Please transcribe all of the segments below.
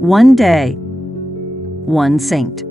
One day, one saint.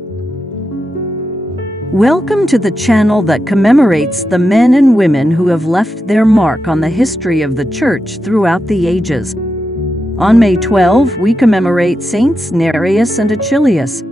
Welcome to the channel that commemorates the men and women who have left their mark on the history of the Church throughout the ages. On May 12, we commemorate Saints Nereus and Achilleus.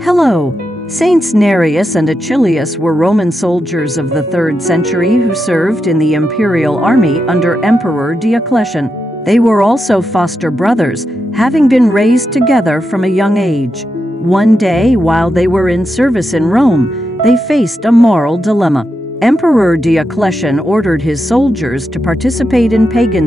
Hello, Saints Nereus and Achilleus were Roman soldiers of the 3rd century who served in the imperial army under Emperor Diocletian. They were also foster brothers, having been raised together from a young age. One day, while they were in service in Rome, they faced a moral dilemma. Emperor Diocletian ordered his soldiers to participate in pagan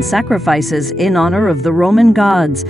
sacrifices in honor of the Roman gods,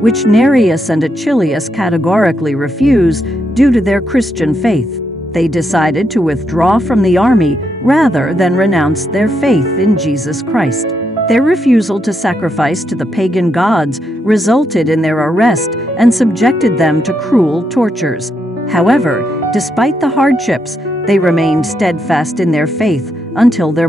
which Nereus and Achilleus categorically refused due to their Christian faith. They decided to withdraw from the army rather than renounce their faith in Jesus Christ. Their refusal to sacrifice to the pagan gods resulted in their arrest and subjected them to cruel tortures. However, despite the hardships, they remained steadfast in their faith until their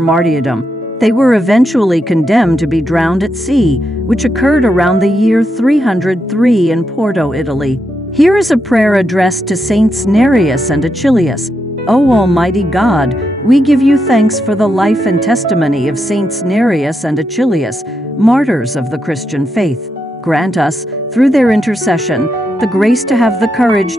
martyrdom. They were eventually condemned to be drowned at sea, which occurred around the year 303 in Porto, Italy. Here is a prayer addressed to Saints Nereus and Achilleus. O Almighty God, we give you thanks for the life and testimony of Saints Nereus and Achilleus, martyrs of the Christian faith. Grant us, through their intercession, the grace to have the courage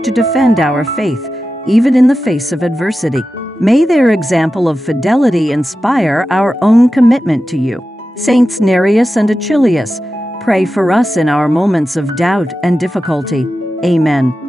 to defend our faith, even in the face of adversity. May their example of fidelity inspire our own commitment to you. Saints Nereus and Achilleus, pray for us in our moments of doubt and difficulty. Amen.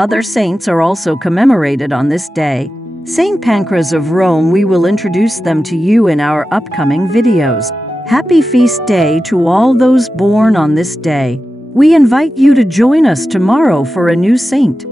Other saints are also commemorated on this day. Saint Pancras of Rome, we will introduce them to you in our upcoming videos. Happy feast day to all those born on this day. We invite you to join us tomorrow for a new saint.